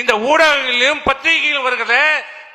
இந்த ஊடகங்களிலும் பத்திரிகையிலும் வருகிற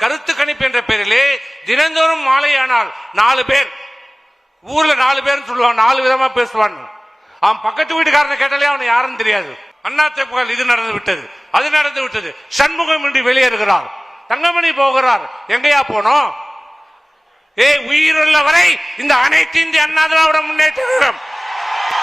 கருத்து கணிப்பு என்ற பெயரிலே தினந்தோறும் மாலையானால் நாலு பேர். ஊர்ல நாலு பேர் சொல்லுவான் நாலு விதமா பேசுவான் அவன் பக்கத்து வீட்டுக்காரனை கேட்டாலே அவனை யாருன்னு தெரியாது. அண்ணா திமுக இது நடந்து விட்டது அது நடந்து விட்டது. சண்முகம் இன்றி வெளியேறுகிறார். தங்கமணி போகிறார். எங்கேயா போனோம்? ஏ உயிருள்ள வரை இந்த அனைத்து இந்திய அண்ணா திராவிட முன்னேற்ற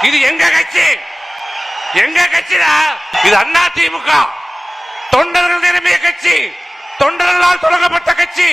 இது எங்க கட்சி? எங்க கட்சிடா? இது அண்ணா திமுக. தொண்டர்கள் நிரம்பிய கட்சி தொண்டர்களால் தொடங்கப்பட்ட கட்சி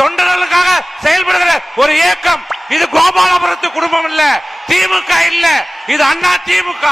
தொண்டர்களுக்காக செயல்படுகிற ஒரு இயக்கம். இது கோபாலபுரத்து குடும்பம் இல்ல திமுக இல்ல இது அண்ணா திமுக.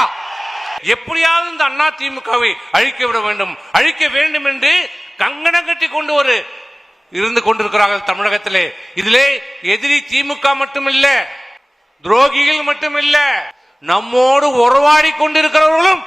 எப்படியாவது இந்த அண்ணா திமுகவை அழிக்க விட வேண்டும். அழிக்க வேண்டும் என்று கங்கணம் கட்டி கொண்டு ஒரு இருந்து கொண்டிருக்கிறார்கள் தமிழகத்திலே. இதிலே எதிரி திமுக மட்டுமில்ல துரோகிகள் மட்டுமில்ல நம்மோடு உறவாடி கொண்டிருக்கிறவர்களும்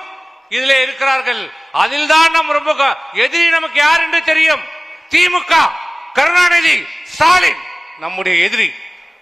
இதிலே இருக்கிறார்கள். அதில் தான் நம் ரொம்ப எதிரி நமக்கு யார் என்று தெரியும்? திமுக கருணாநிதி ஸ்டாலின். நம்முடைய எதிரி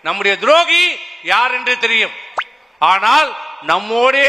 நம்முடைய துரோகி யார் என்று தெரியும். ஆனால் நம்மோடே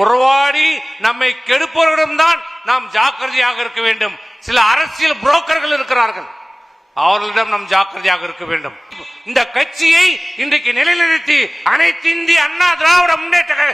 உறவாடி நம்மை கெடுப்பவர்களிடம் தான் நாம் ஜாக்கிரதையாக இருக்க வேண்டும். சில அரசியல் புரோக்கர்கள் இருக்கிறார்கள். அவர்களிடம் நாம் ஜாக்கிரதையாக இருக்க வேண்டும். இந்த கட்சியை இன்றைக்கு நிலைநிறுத்தி அனைத்து இந்திய அண்ணா திராவிட முன்னேற்ற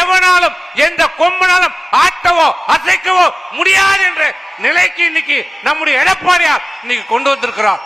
எவனாலும் எந்த கொம்பனாலும் ஆட்டவோ அசைக்கவோ முடியாது என்ற நிலைக்கு இன்னைக்கு நம்முடைய எடப்பாடியார் இன்னைக்கு கொண்டு வந்திருக்கிறார்.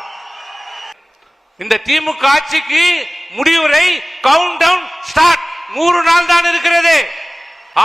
இந்த திமுக ஆட்சிக்கு முடிவுரை கவுண்ட் டவுன் ஸ்டார்ட் நூறு நாள் தான் இருக்கிறது.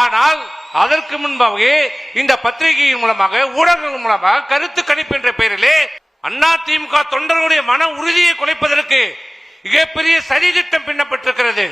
ஆனால் அதற்கு முன்பாகவே இந்த பத்திரிகையின் மூலமாக ஊடகங்கள் மூலமாக கருத்து கணிப்பு என்ற பெயரிலே அண்ணா திமுக தொண்டர்களுடைய மன உறுதியை குலைப்பதற்கு மிகப்பெரிய சரி திட்டம் பின்னப்பட்டிருக்கிறது.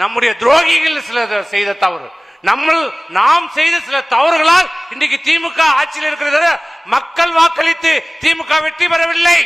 நம்முடைய துரோகிகள் சில செய்த தவறு. நம்ம நாம் செய்த சில தவறுகளால் இன்றைக்கு திமுக ஆட்சியில் இருக்கிறது மக்கள் வாக்களித்து திமுக வெற்றி பெறவில்லை.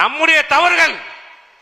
நம்முடைய தவறுகள்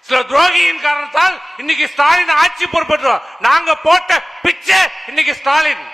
சில துரோகியின் காரணத்தால் இன்னைக்கு ஸ்டாலின் ஆட்சி பொறுப்பேற்றோம் நாங்க போட்ட பிச்சை இன்னைக்கு ஸ்டாலின்.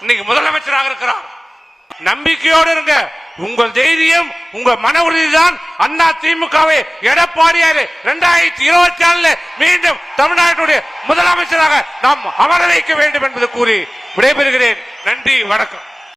இன்னைக்கு முதலமைச்சராக இருக்கிறார். நம்பிக்கையோடு இருங்க. உங்கள் தைரியம் உங்க மன உறுதிதான் அண்ணா திமுகவை எடப்பாடியார் இரண்டாயிரத்தி இருபத்தி ஆறுல மீண்டும் தமிழ்நாட்டுடைய முதலமைச்சராக நாம் அமர வைக்க வேண்டும் என்பது கூறி விடைபெறுகிறேன். நன்றி வணக்கம்.